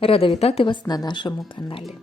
Рада вітати вас на нашому каналі.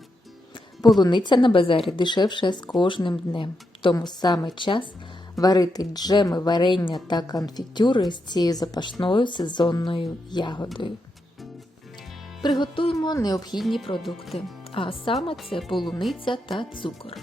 Полуниця на базарі дешевше з кожним днем, тому саме час варити джеми, варення та конфітюри з цією запашною сезонною ягодою. Приготуємо необхідні продукти, а саме це полуниця та цукор.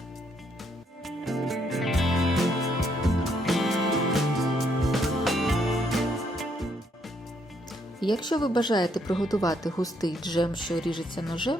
Якщо ви бажаєте приготувати густий джем, що ріжеться ножем,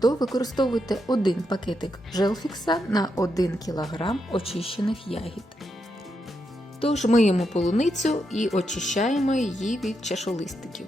то використовуйте один пакетик желфікса на 1 кг очищених ягід. Тож миємо полуницю і очищаємо її від чашолистиків.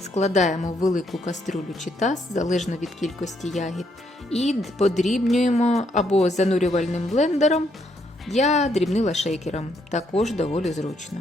Складаємо в велику кастрюлю чи таз, залежно від кількості ягід, і подрібнюємо або занурювальним блендером. Я дрібнила шейкером, також доволі зручно.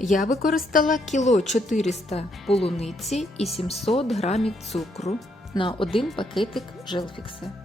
Я використала кіло 400 полуниці і 700 грамів цукру на один пакетик желфікса.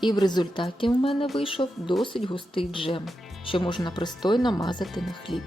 І в результаті у мене вийшов досить густий джем, що можна пристойно мазати на хліб.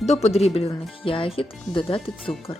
До подріблених ягід додати цукор.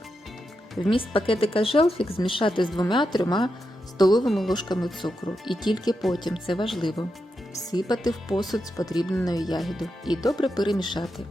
Вміст пакетика желфік змішати з 2-3 столовими ложками цукру і тільки потім, це важливо, всипати в посуд з подрібненою ягідою і добре перемішати.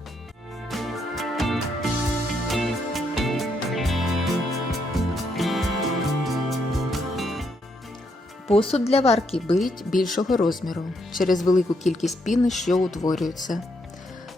Посуд для варки беріть більшого розміру через велику кількість піни, що утворюється.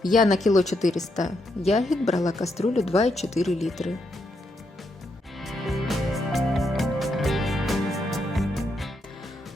Я на кіло 400 ягід брала каструлю 2,4 літри.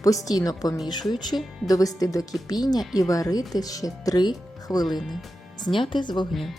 Постійно помішуючи, довести до кипіння і варити ще 3 хвилини. Зняти з вогню.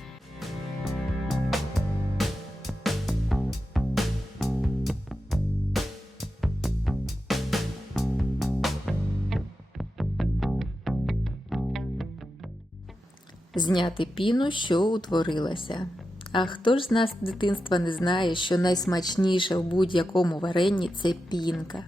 Зняти піну, що утворилася. А хто ж з нас з дитинства не знає, що найсмачніше в будь-якому варенні це пінка.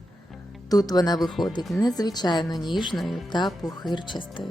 Тут вона виходить незвичайно ніжною та пухирчастою.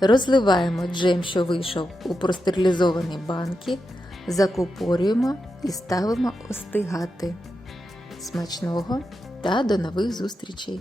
Розливаємо джем, що вийшов у простерилізовані банки, закупорюємо і ставимо остигати. Смачного та до нових зустрічей!